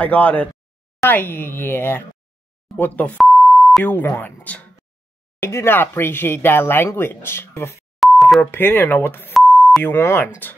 I got it. Hi, yeah. What the f you want? I do not appreciate that language. Give a f your opinion on what the f you want.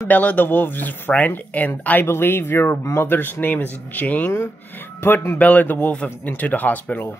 I'm Bella the Wolf's friend, and I believe your mother's name is Jane. Put Bella the Wolf into the hospital.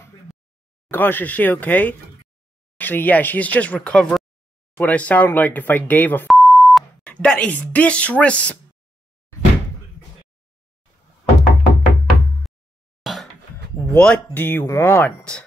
Gosh, is she okay? Actually, yeah, she's just recovering. What I sound like if I gave a f That is disrespect. What do you want?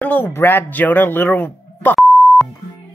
Little Brad Jonah, little fuck,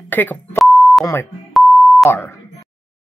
kick a on my car.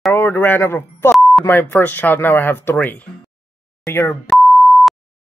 I already ran over fuck my first child, now I have three. You're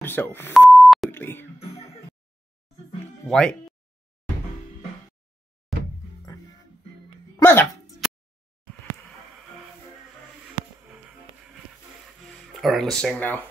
so f***ly. White? Mother. Alright, let's sing now.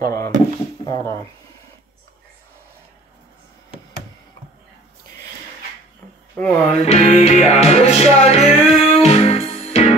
Hold on. Hold on. One day I wish I knew.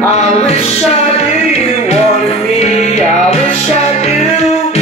I wish I knew you wanted me. I wish I knew.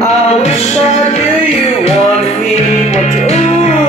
I wish I knew you wanted me. What you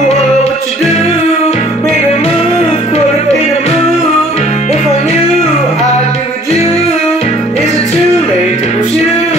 what you do? Made a move, could have made a move. If I knew I'd with you, is it too late to pursue?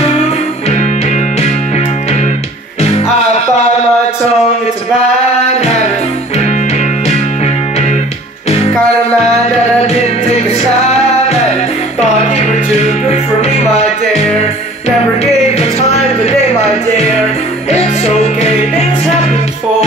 Kinda mad that I didn't take a stab at. Thought you were too good for me, my dear. Never gave the time of day, my dear. It's okay, things happen for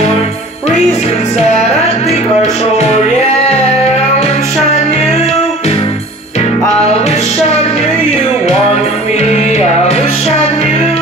reasons that I think are sure. Yeah, I wish I knew. I wish I knew you wanted me. I wish I knew.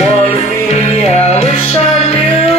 Wanted me. I wish I knew.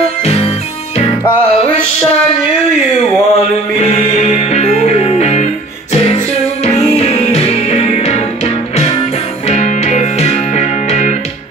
I wish I knew you wanted me. Say to me.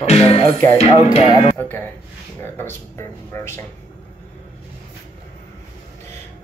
Okay, okay, okay. I don't. Okay, yeah, that was embarrassing.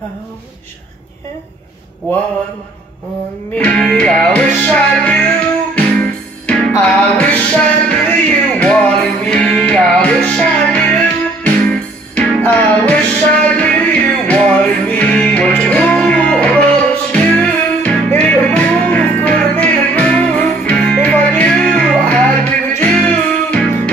I wish I knew one on me. I wish I knew.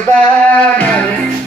A bad habit.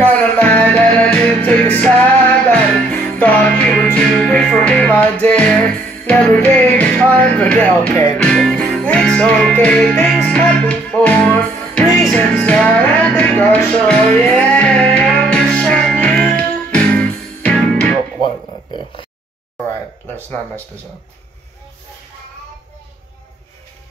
Kinda mad that I didn't take a stab at it. Thought you were too good for me, my dear. Never gave you time for day. Okay, it's okay, things happen for reasons that I think are sure. Yeah, I wish I knew. Oh, what? Okay. Alright, let's not mess this up.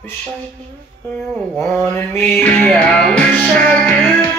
Wish I knew you wanted me. I wish I knew.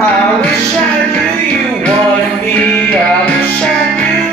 I wish I knew you wanted me. I wish I knew.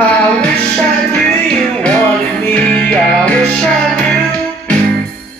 I wish I knew you wanted me. I wish I knew.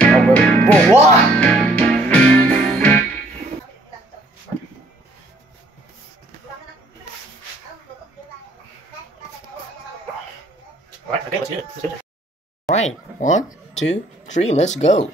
Oh, but, what? Alright, okay, let's do it. Let's do it. Alright, one, two, three, let's go.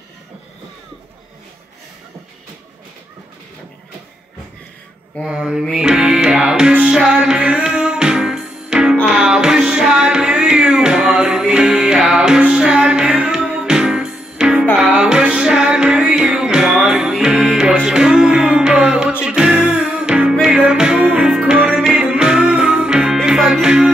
Me, I wish I knew.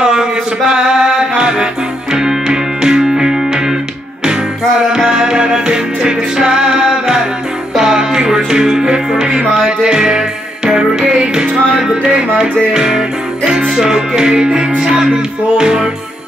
Tongue, it's a bad habit. Kinda mad that I didn't take a stab at it. Thought you were too good for me, my dear. Never gave you time of day, my dear. It's okay, things happen for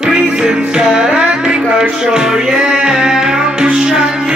reasons that I think are sure. Yeah, I wish I knew.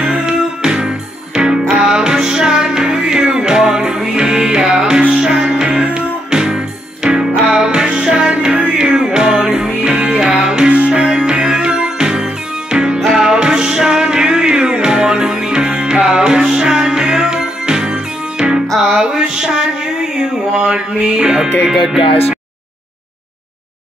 Me. Okay, good guys.